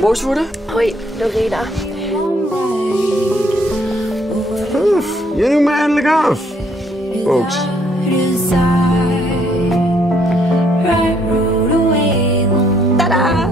wakker worden? Hoi, Lorena. Je noemt me eindelijk af. Folks. Tada!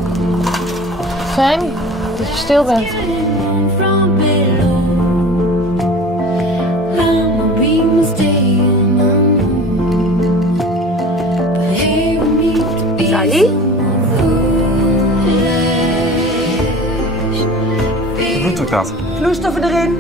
Fijn dat je stil bent. Sally? Hoe doe ik dat? Vloeistoffen erin.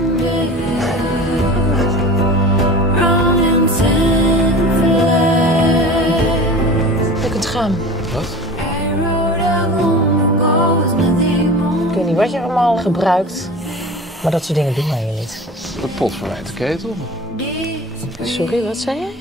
Je kunt gaan. Wat? Ik weet niet wat je allemaal gebruikt. Maar dat soort dingen doen wij hier niet. De pot voor mij te ketel. Sorry, wat zei jij?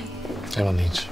Helemaal niets.